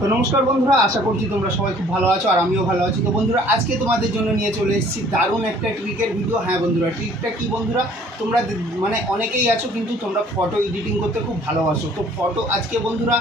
তো নমস্কার বন্ধুরা, আশা করছি তোমরা সবাই খুব ভালো আছো আর আমিও ভালো আছি। তো বন্ধুরা, আজকে তোমাদের জন্য নিয়ে চলে এসেছি দারুণ একটা ট্রিকের ভিডিও হ্যাঁ বন্ধুরা ট্রিকটা কি বন্ধুরা? তোমরা মানে অনেকেই আছো, কিন্তু তোমরা ফটো এডিটিং করতে খুব ভালোবাসো। তো ফটো আজকে বন্ধুরা,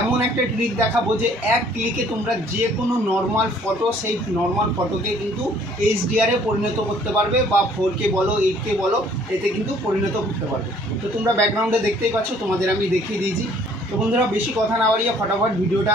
এমন একটা ট্রিক দেখাবো যে এক ক্লিকে তোমরা যে কোনো নর্মাল ফটো সেই নর্মাল ফটোকে কিন্তু এইচডিআরে পরিণত করতে পারবে বা ফোর কে বলো এইট কে বলো, এতে কিন্তু পরিণত করতে পারবে। তো তোমরা ব্যাকগ্রাউন্ডে দেখতেই পাচ্ছ, তোমাদের আমি দেখিয়ে দিয়েছি। তো বন্ধুরা বেশি কথা না বাড়িয়ে ফটাফট ভিডিওটা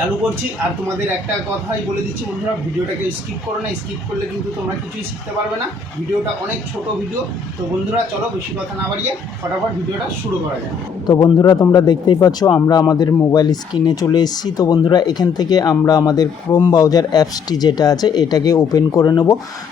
চালু করছি। আর তোমাদের একটা কথাই বলে দিচ্ছি বন্ধুরা, ভিডিওটাকে স্কিপ করো না স্কিপ করলে কিন্তু তোমরা কিছুই শিখতে পারবে না। ভিডিওটা অনেক ছোট ভিডিও। তো বন্ধুরা, চলো বেশি কথা না বাড়িয়ে ফটাফট ভিডিওটা শুরু করা যায় তো বন্ধুরা, তোমরা দেখতেই পাচ্ছ, আমরা আমাদের মোবাইল স্ক্রিনে চলে এসেছি। তো বন্ধুরা, এখান থেকে আমরা আমাদের ক্রোম ব্রাউজার অ্যাপসটি যেটা আছে, এটাকে ওপেন করে নেব।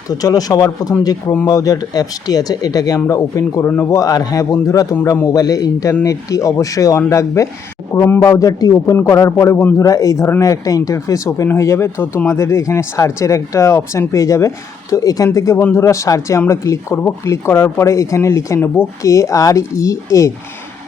তো চলো, সবার প্রথম যে ক্রোম ব্রাউজার অ্যাপসটি আছে, এটাকে আমরা ওপেন করে নেব। আর হ্যাঁ বন্ধুরা, তোমরা মোবাইলে ইন্টারনেটটি অবশ্যই অন রাখবে। ক্রোম ব্রাউজারটি ওপেন করার পরে বন্ধুরা এই ধরনের একটা ইন্টারফেস ওপেন হয়ে যাবে। তো তোমাদের এখানে সার্চের একটা অপশান পেয়ে যাবে। তো এখান থেকে বন্ধুরা সার্চে আমরা ক্লিক করব। ক্লিক করার পরে এখানে লিখে নেব কে আর ই এ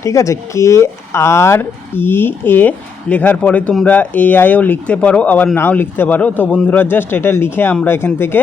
ঠিক আছে? কে আর ই এ লেখার পরে তোমরা এআইও লিখতে পারো, আবার নাও লিখতে পারো। তো বন্ধুরা জাস্ট এটা লিখে আমরা এখান থেকে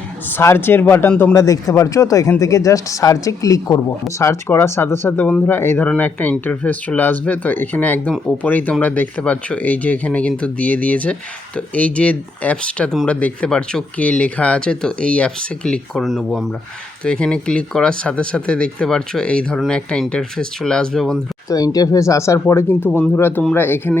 সার্চের বাটন তোমরা দেখতে পারছ। তো এখান থেকে জাস্ট সার্চে ক্লিক করব। সার্চ করার সাথে সাথে বন্ধুরা, এই ধরনের একটা ইন্টারফেস চলে আসবে। তো এখানে একদম ওপরেই তোমরা দেখতে পাচ্ছ, এই যে এখানে কিন্তু দিয়ে দিয়েছে। তো এই যে অ্যাপসটা তোমরা দেখতে পাচ্ছ কে লেখা আছে, তো এই অ্যাপসে ক্লিক করে নেব আমরা। তো এখানে ক্লিক করার সাথে সাথে দেখতে পাচ্ছ এই ধরনের একটা ইন্টারফেস চলে আসবে বন্ধু তো ইন্টারফেস আসার পরে কিন্তু বন্ধুরা তোমরা এখানে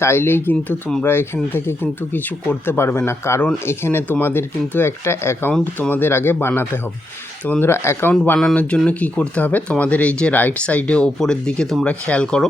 চাইলেই কিন্তু তোমরা এখান থেকে কিন্তু কিছু করতে পারবে না। কারণ এখানে তোমাদের কিন্তু একটা অ্যাকাউন্ট তোমাদের আগে বানাতে হবে। তো বন্ধুরা অ্যাকাউন্ট বানানোর জন্য কি করতে হবে? তোমাদের এই যে রাইট সাইডে ওপরের দিকে তোমরা খেয়াল করো।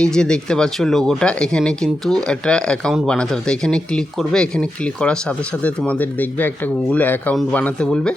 এই যে দেখতে পাচ্ছ লোগোটা এখানে কিন্তু একটা অ্যাকাউন্ট বানাতে হবে। তো এখানে ক্লিক করবে, এখানে ক্লিক করার সাথে সাথে তোমাদের দেখবে একটা গুগল অ্যাকাউন্ট বানাতে বলবে।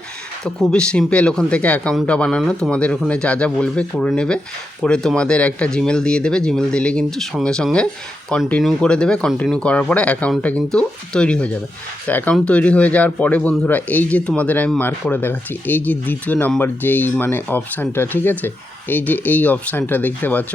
তো খুবই সিম্পল ওখান থেকে অ্যাকাউন্টটা বানানো। তোমাদের ওখানে যা যা বলবে করে নেবে। করে তোমাদের একটা জিমেল দিয়ে দেবে। জিমেল দিলে কিন্তু সঙ্গে সঙ্গে কন্টিনিউ করে দেবে। কন্টিনিউ করার পরে অ্যাকাউন্টটা কিন্তু তৈরি হয়ে যাবে। তো অ্যাকাউন্ট তৈরি হয়ে যাওয়ার পরে বন্ধুরা, এই যে তোমাদের আমি মার্ক করে দেখাচ্ছি, এই যে দ্বিতীয় নাম্বার যেই মানে অপশানটা ঠিক আছে? এই যে এই অপশানটা দেখতে পাচ্ছ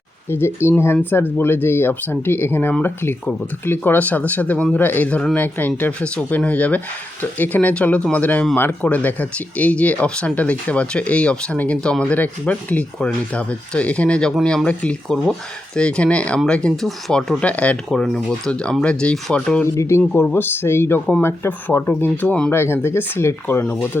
এই যে ইনহ্যান্সার বলে যে এই অপশানটি এখানে আমরা ক্লিক করব। তো ক্লিক করার সাথে সাথে বন্ধুরা এই ধরনের একটা ইন্টারফেস ওপেন হয়ে যাবে। তো এখানে চলো তোমাদের আমি মার্ক করে দেখাচ্ছি। এই যে অপশানটা দেখতে পাচ্ছ, এই অপশানে কিন্তু আমাদের একবার ক্লিক করে নিতে হবে। তো এখানে যখনই আমরা ক্লিক করব, তো এখানে আমরা কিন্তু ফটোটা অ্যাড করে নেব। তো আমরা যেই ফটো এডিটিং করব, সেই রকম একটা ফটো কিন্তু আমরা এখান থেকে সিলেক্ট করে নেব। তো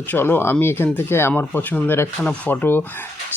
চলো আমি এখান থেকে আমার পছন্দের একখানা ফটো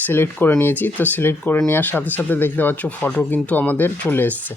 সিলেক্ট করে নিয়েছি। তো সিলেক্ট করে নেওয়ার সাথে সাথে দেখতে পাচ্ছ ফটো কিন্তু আমাদের চলে এসছে।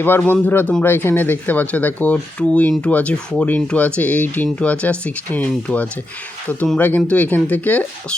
এবার বন্ধুরা তোমরা এখানে দেখতে পাচ্ছ, দেখো টু ইন্টু আছে ফোর ইন্টু আছে এইট ইন্টু আছে আর সিক্সটিন ইন্টু আছে। তো তোমরা কিন্তু এখান থেকে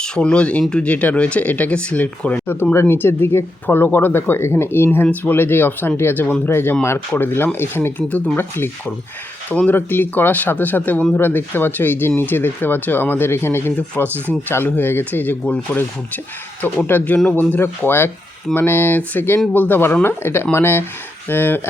ষোলো ইন্টু যেটা রয়েছে এটাকে সিলেক্ট করে তো তোমরা নিচের দিকে ফলো করো। দেখো এখানে ইনহ্যান্স বলে যে অপশানটি আছে বন্ধুরা, এই যে মার্ক করে দিলাম, এখানে কিন্তু তোমরা ক্লিক করবে। তো বন্ধুরা ক্লিক করার সাথে সাথে বন্ধুরা দেখতে পাচ্ছ, এই যে নিচে দেখতে পাচ্ছ, আমাদের এখানে কিন্তু প্রসেসিং চালু হয়ে গেছে, এই যে গোল করে ঘুরছে। তো ওটার জন্য বন্ধুরা কয়েক মানে সেকেন্ড বলতে পারো না, এটা মানে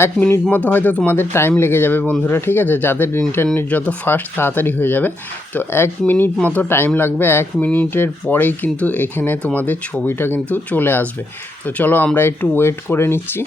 এক মিনিট মতো হয়তো তোমাদের টাইম লেগে যাবে বন্ধুরা, ঠিক আছে? যাদের ইন্টারনেট যত ফাস্ট তাড়াতাড়ি হয়ে যাবে। তো এক মিনিট মতো টাইম লাগবে, এক মিনিটের পরেই কিন্তু এখানে তোমাদের ছবিটা কিন্তু চলে আসবে। তো চলো আমরা একটু ওয়েট করে নিচ্ছি।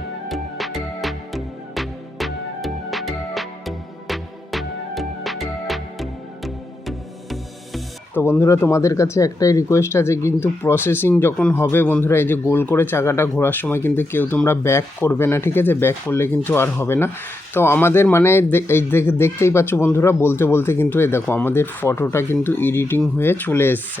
তো বন্ধুরা, তোমাদের কাছে একটাই রিকোয়েস্ট আছে, কিন্তু প্রসেসিং যখন হবে বন্ধুরা, এই যে গোল করে চাকাটা ঘোরার সময় কিন্তু কেউ তোমরা ব্যাক করবে না, ঠিক আছে? ব্যাক করলে কিন্তু আর হবে না। তো আমাদের মানে এই দেখে দেখতেই পাচ্ছ বন্ধুরা, বলতে বলতে কিন্তু এই দেখো, আমাদের ফটোটা কিন্তু এডিটিং হয়ে চলে এসছে।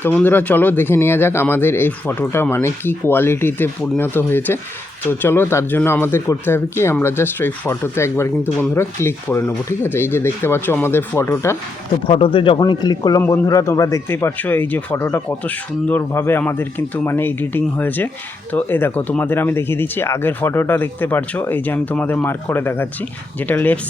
তো বন্ধুরা, চলো দেখে নেওয়া যাক আমাদের এই ফটোটা মানে কি কোয়ালিটিতে পরিণত হয়েছে। তো চলো, তার জন্য আমাদের করতে হবে কি, আমরা জাস্ট ওই ফটোতে একবার কিন্তু বন্ধুরা ক্লিক করে নেব, ঠিক আছে? এই যে দেখতে পাচ্ছ আমাদের ফটোটা তো ফটোতে যখনই ক্লিক করলাম বন্ধুরা, তোমরা দেখতেই পাচ্ছ এই যে ফটোটা কত সুন্দরভাবে আমাদের কিন্তু মানে এডিটিং হয়েছে। তো এ দেখো, তোমাদের আমি দেখিয়ে দিচ্ছি, আগের ফটোটা দেখতে পাচ্ছো, এই যে আমি তোমাদের মার্ক করে দেখাচ্ছি। যেটা লেফট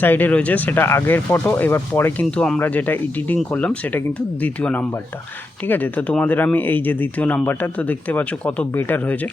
সাইডে রয়েছে, সেটা আগের ফটো এবার পরে কিন্তু আমরা যেটা এডিটিং করলাম, সেটা কিন্তু দ্বিতীয় নাম্বারটা ঠিক আছে? তো তোমাদের আমি এই যে দ্বিতীয় নাম্বারটা, তো দেখতে পাচ্ছ কত বেটার হয়েছে।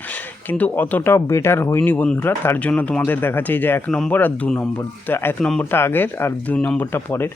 কিন্তু অতটাও বেটার হয়নি বন্ধুরা, তার জন্য তোমাদের দেখাচ্ছে এই যে এক নম্বর আর দু নম্বর। তো এক নম্বরটা আগের আর দুই নম্বরটা পরের।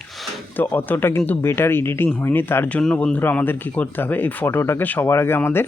তো অতটা কিন্তু বেটার এডিটিং হয়নি, তার জন্য বন্ধুরা আমাদের কি করতে হবে, এই ফটোটাকে সবার আগে আমাদের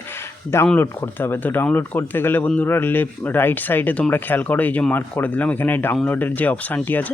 ডাউনলোড করতে হবে। তো ডাউনলোড করতে গেলে বন্ধুরা লেফট রাইট সাইডে তোমরা খেয়াল করো, এই যে মার্ক করে দিলাম, এখানে ডাউনলোডের যে অপশানটি আছে,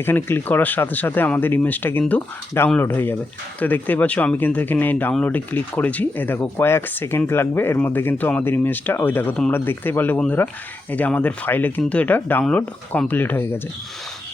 এখানে ক্লিক করার সাথে সাথে আমাদের ইমেজটা কিন্তু ডাউনলোড হয়ে যাবে। তো দেখতেই পাচ্ছ, আমি কিন্তু এখানে ডাউনলোডে ক্লিক করেছি। এই দেখো, কয়েক সেকেন্ড লাগবে, এর মধ্যে কিন্তু আমাদের ইমেজটা ওই দেখো, তোমরা দেখতেই পারলে বন্ধুরা, এই যে আমাদের ফাইলে কিন্তু এটা ডাউনলোড কমপ্লিট হয়ে গেছে।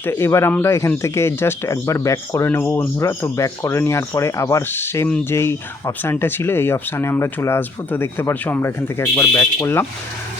তো এবার আমরা এখান থেকে জাস্ট একবার ব্যাক করে নেব বন্ধুরা। তো ব্যাক করে নেওয়ার পরে আবার সেম যেই অপশানটা ছিল, এই অপশানে আমরা চলে আসব। তো দেখতে পাচ্ছ আমরা এখান থেকে একবার ব্যাক করলাম।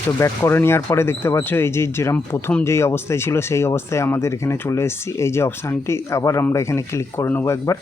তো ব্যাক করে নেওয়ার পরে দেখতে পাচ্ছ, এই যে যেরকম প্রথম যেই অবস্থায় ছিল, সেই অবস্থায় আমাদের এখানে চলে এসেছি। এই যে অপশানটি আবার আমরা এখানে ক্লিক করে নেব একবার।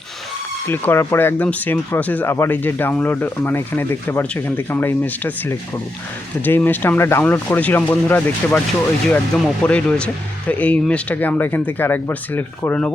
ক্লিক করার পরে একদম সেম প্রসেস আবার এই যে ডাউনলোড মানে এখানে দেখতে পাচ্ছ এখান থেকে আমরা ইমেজটা সিলেক্ট করব। তো যে ইমেজটা আমরা ডাউনলোড করেছিলাম বন্ধুরা, দেখতে পাচ্ছ ওই যে একদম ওপরেই রয়েছে। তো এই ইমেজটাকে আমরা এখান থেকে আরেকবার সিলেক্ট করে নেব।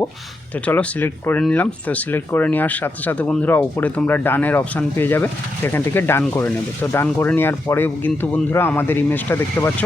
তো চলো সিলেক্ট করে নিলাম। তো সিলেক্ট করে নেওয়ার সাথে সাথে বন্ধুরা, ওপরে তোমরা ডানের অপশান পেয়ে যাবে। তো এখান থেকে ডান করে নেবে। তো ডান করে নেওয়ার পরে কিন্তু বন্ধুরা, আমাদের ইমেজটা দেখতে পাচ্ছ,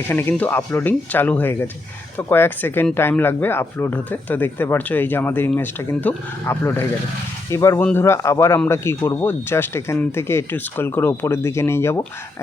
এখানে কিন্তু আপলোডিং চালু হয়ে গেছে। তো কয়েক সেকেন্ড টাইম লাগবে আপলোড হতে। তো দেখতে পাচ্ছ এই যে আমাদের ইমেজটা কিন্তু আপলোড হয়ে যাবে এবার বন্ধুরা, আবার আমরা কি করব? জাস্ট এখান থেকে একটু স্কল করে ওপরের দিকে নিয়ে যাব।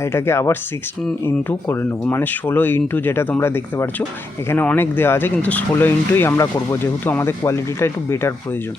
এটাকে আবার সিক্সটিন ইন্টু করে নেব। মানে ষোলো ইন্টু যেটা তোমরা দেখতে পাচ্ছ এখানে অনেক দেওয়া আছে, কিন্তু ষোলো ইন্টুই আমরা করব। যেহেতু আমাদের কোয়ালিটিটা একটু বেটার প্রয়োজন।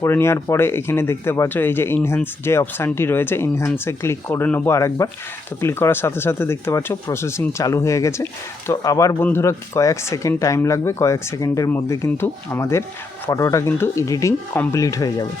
করে নেওয়ার পরে এখানে দেখতে পাচ্ছ এই যে ইনহ্যান্স যে অপশানটি রয়েছে ইনহ্যান্সে ক্লিক করে নেব আরেকবার। তো ক্লিক করার সাথে সাথে দেখতে পাচ্ছ প্রসেসিং চালু হয়ে গেছে। তো আবার বন্ধুরা, কয়েক সেকেন্ড টাইম লাগবে, কয়েক সেকেন্ডের মধ্যে কিন্তু আমাদের ফটোটা কিন্তু এডিটিং কমপ্লিট হয়ে যাবে।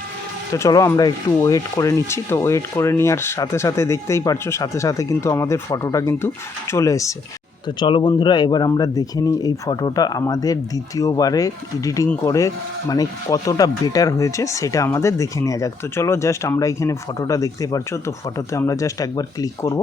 তো চলো আমরা একটু ওয়েট করে নিচ্ছি। তো ওয়েট করে নেওয়ার সাথে সাথে দেখতেই পারছ, সাথে সাথে কিন্তু আমাদের ফটোটা কিন্তু চলে এসছে। তো চলো বন্ধুরা, এবার আমরা দেখে নিই এই ফটোটা আমাদের দ্বিতীয়বারে এডিটিং করে মানে কতটা বেটার হয়েছে সেটা আমাদের দেখে নেওয়া যাক। তো চলো জাস্ট আমরা এখানে ফটোটা দেখতে পারছ, তো ফটোতে আমরা জাস্ট একবার ক্লিক করব।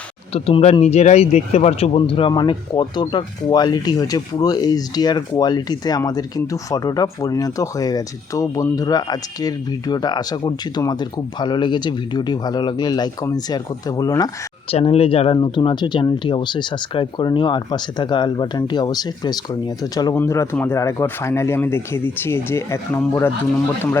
তো তোমরা নিজেরাই দেখতে পারছ বন্ধুরা মানে কতটা কোয়ালিটি হয়েছে, পুরো এইচডিআর কোয়ালিটিতে আমাদের কিন্তু ফটোটা পরিণত হয়ে গেছে। তো বন্ধুরা, আজকের ভিডিওটা আশা করছি তোমাদের খুব ভালো লেগেছে। ভিডিওটি ভালো লাগলে লাইক কমেন্ট শেয়ার করতে ভুলো না। চ্যানেলে যারা নতুন আছো, চ্যানেলটি অবশ্যই সাবস্ক্রাইব করে নিও আর পাশে থাকা আল বাটনটি অবশ্যই প্রেস করে নিও। তো চলো বন্ধুরা, তোমাদের আরেকবার ফাইনালি আমি দেখিয়ে দিচ্ছি এই যে এক নম্বর আর দু নম্বর তোমরা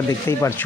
দেখতেই পারছ।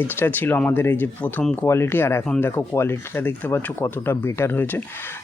এইটা ছিল আমাদের এই যে প্রথম কোয়ালিটি আর এখন দেখো কোয়ালিটিটা দেখতে পাচ্ছ কতটা বেটার হয়েছে।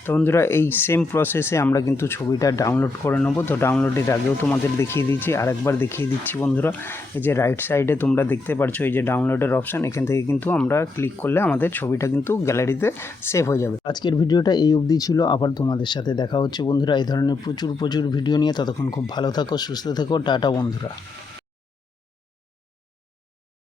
তো বন্ধুরা, এই সেম প্রসেসে আমরা কিন্তু ছবিটা ডাউনলোড করে নেব। তো ডাউনলোডের আগেও তোমাদের দেখিয়ে দিচ্ছি আরেকবার দেখিয়ে দিচ্ছি বন্ধুরা। এই যে রাইট সাইডে তোমরা দেখতে পারছ এই যে ডাউনলোডের অপশান এখান থেকে কিন্তু আমরা ক্লিক করলে আমাদের ছবিটা কিন্তু গ্যালারিতে সেভ হয়ে যাবে। আজকের ভিডিওটা এই অবধি ছিল। আবার তোমাদের সাথে দেখা হচ্ছে বন্ধুরা। এই ধরনের প্রচুর প্রচুর ভিডিও নিয়ে। ততক্ষণ খুব ভালো থাকো, সুস্থ থেকো। টাটা বন্ধুরা।